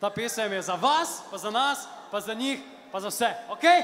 Ta pesem je za vas, pa za nas, pa za njih, pa za vse. Okay?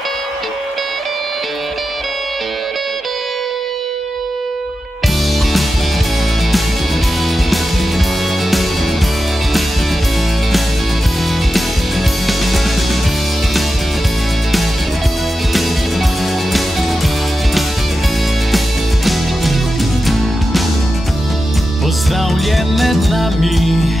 je med nami,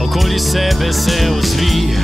okoli sebe se ozri.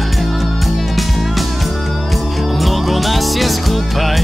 Mnogo nas je skupaj,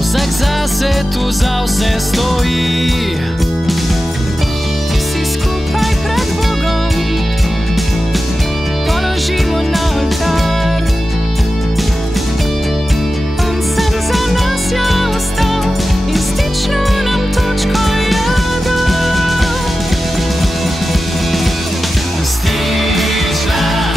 vsak zase tu za vse stoji.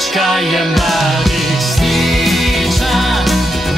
Lučka je mali, slična,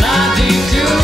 nadikljub.